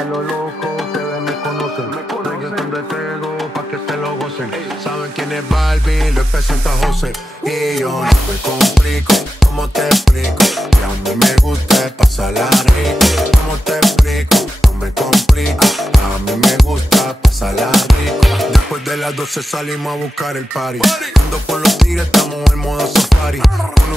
a lo loco, ustedes me conocen. Me conocen de tego pa' que se lo gocen. Saben quién es Barbie, lo presenta José. Y yo no me complico, ¿cómo te explico? Que a mí me gusta pasarla rico. ¿Cómo te explico? No me complico. A mí me gusta pasarla rico. Después de las 12 salimos a buscar el party. Cuando con los tigres estamos en modo safari. Uno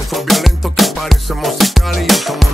fue violento que parece musical. Y yo tomando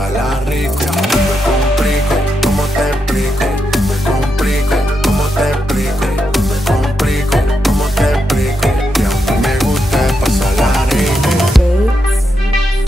pasarla rico. Me complico, ¿cómo te explico? Me complico, ¿cómo te explico? Me complico, ¿cómo te explico? Que a mí me gusta pasarla rico.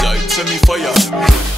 Yeah, it send me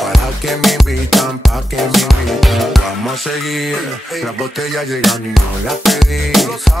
para que me invitan, pa' que me invitan. Vamos a seguir. Las botellas llegan y no las pedí.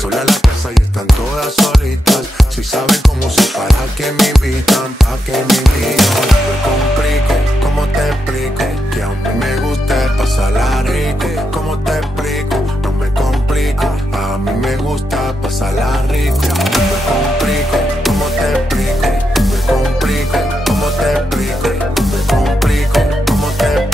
Sola la casa y están todas solitas. Si saben cómo se para que me invitan, pa' que me